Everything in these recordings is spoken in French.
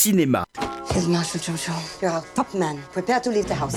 cinéma. Here's Marshal Jojo. You're our top man. Prepare to leave the house.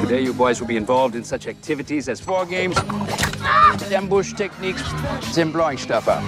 Today, you boys will be involved in such activities as war games, ambush techniques, and blowing stuff up.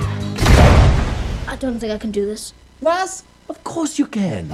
I don't think I can do this. Was? Of course you can.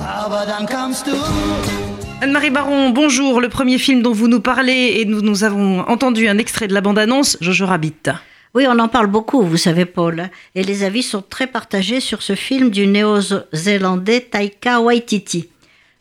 Anne-Marie Baron, bonjour. Le premier film dont vous nous parlez et nous, nous avons entendu un extrait de la bande-annonce, Jojo Rabbit. Oui, on en parle beaucoup, vous savez, Paul. Et les avis sont très partagés sur ce film du néo-zélandais Taika Waititi.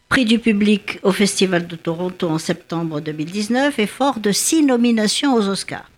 Prix du public au Festival de Toronto en septembre 2019 et fort de six nominations aux Oscars.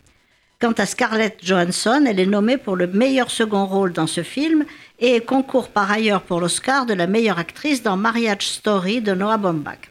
Quant à Scarlett Johansson, elle est nommée pour le meilleur second rôle dans ce film et concourt par ailleurs pour l'Oscar de la meilleure actrice dans Marriage Story de Noah Baumbach.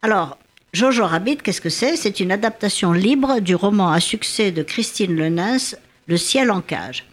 Alors, Jojo Rabbit, qu'est-ce que c'est? C'est une adaptation libre du roman à succès de Christine Lenins, Le ciel en cage.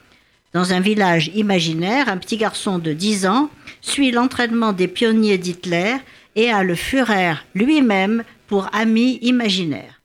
Dans un village imaginaire, un petit garçon de 10 ans suit l'entraînement des pionniers d'Hitler et a le Führer lui-même pour ami imaginaire.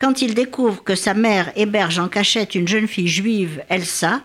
Quand il découvre que sa mère héberge en cachette une jeune fille juive, Elsa,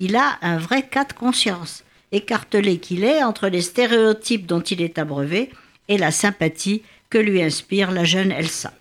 il a un vrai cas de conscience, écartelé qu'il est entre les stéréotypes dont il est abreuvé et la sympathie que lui inspire la jeune Elsa.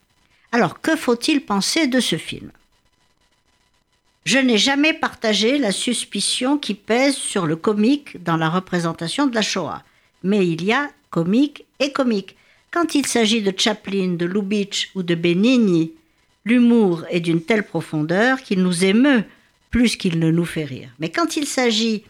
Alors, que faut-il penser de ce film? Je n'ai jamais partagé la suspicion qui pèse sur le comique dans la représentation de la Shoah. Mais il y a comique et comique. Quand il s'agit de Chaplin, de Lubitsch ou de Benigni, l'humour est d'une telle profondeur qu'il nous émeut plus qu'il ne nous fait rire. Mais quand il s'agit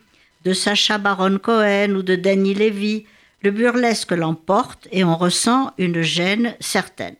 de Sacha Baron Cohen ou de Danny Levy, le burlesque l'emporte et on ressent une gêne certaine.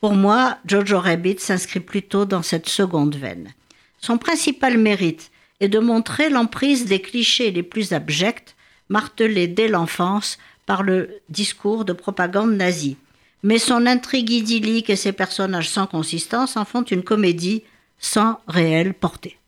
Pour moi, Jojo Rabbit s'inscrit plutôt dans cette seconde veine. Son principal mérite est de montrer l'emprise des clichés les plus abjects, martelés dès l'enfance par le discours de propagande nazie. Mais son intrigue idyllique et ses personnages sans consistance en font une comédie sans réelle portée.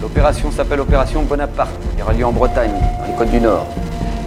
L'opération s'appelle Opération Bonaparte. Elle aura lieu en Bretagne, dans les côtes du Nord.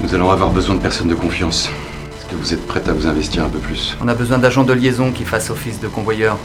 Nous allons avoir besoin de personnes de confiance. Est-ce que vous êtes prête à vous investir un peu plus? On a besoin d'agents de liaison qui fassent office de convoyeurs.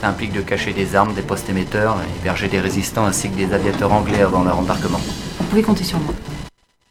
Ça implique de cacher des armes, des postes émetteurs, héberger des résistants ainsi que des aviateurs anglais avant leur embarquement. Vous pouvez compter sur moi.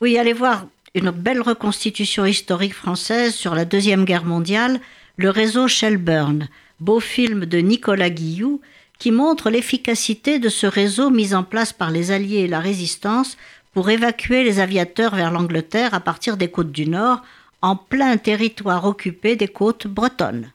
Oui, allez voir une belle reconstitution historique française sur la Deuxième Guerre mondiale, le réseau Shelburne, beau film de Nicolas Guilloux, qui montre l'efficacité de ce réseau mis en place par les Alliés et la Résistance pour évacuer les aviateurs vers l'Angleterre à partir des côtes du Nord, en plein territoire occupé des côtes bretonnes.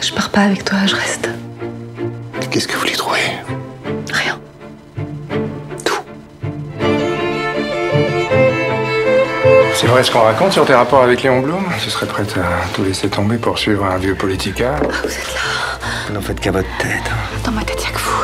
Je pars pas avec toi, je reste. Qu'est-ce que vous lui trouvez Rien. C'est vrai ce qu'on raconte sur tes rapports avec Léon Blum Ce serait prête à tout laisser tomber pour suivre un vieux politica Ah, vous êtes là. Vous n'en faites qu'à votre tête. Dans ma tête, y'a que vous.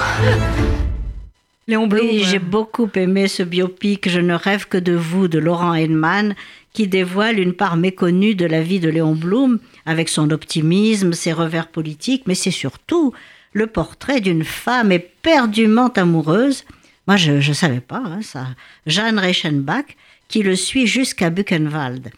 Léon Blum. Oui, euh, j'ai beaucoup aimé ce biopic Je ne rêve que de vous de Laurent Heinemann qui dévoile une part méconnue de la vie de Léon Blum avec son optimisme, ses revers politiques, mais c'est surtout le portrait d'une femme éperdument amoureuse. Moi, je ne savais pas hein, ça. Jeanne Reichenbach qui le suit jusqu'à Buchenwald.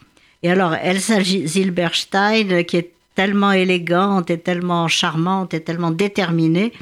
Et alors, Elsa Zilberstein, qui est tellement élégante et tellement charmante et tellement déterminée,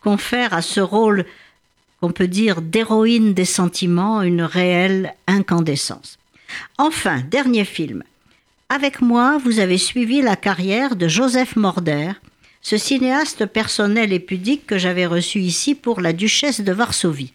confère à ce rôle qu'on peut dire d'héroïne des sentiments une réelle incandescence. Enfin, dernier film. Avec moi, vous avez suivi la carrière de Joseph Morder, ce cinéaste personnel et pudique que j'avais reçu ici pour La Duchesse de Varsovie.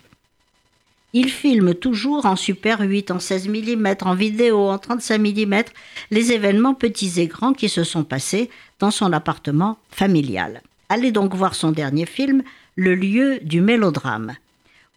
Il filme toujours en Super 8, en 16 mm, en vidéo, en 35 mm, les événements petits et grands qui se sont passés dans son appartement familial. Allez donc voir son dernier film, Le lieu du mélodrame.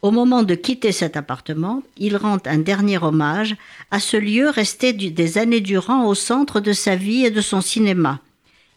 Au moment de quitter cet appartement, il rend un dernier hommage à ce lieu resté des années durant au centre de sa vie et de son cinéma.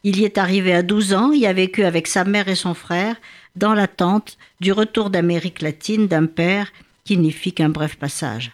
Il y est arrivé à 12 ans, y a vécu avec sa mère et son frère, dans l'attente du retour d'Amérique latine d'un père qui n'y fit qu'un bref passage.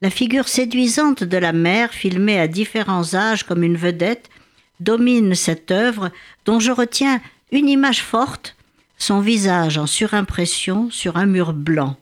La figure séduisante de la mère, filmée à différents âges comme une vedette, domine cette œuvre dont je retiens une image forte, son visage en surimpression sur un mur blanc.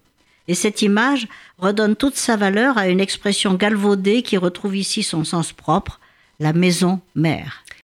Et cette image redonne toute sa valeur à une expression galvaudée qui retrouve ici son sens propre, la maison mère.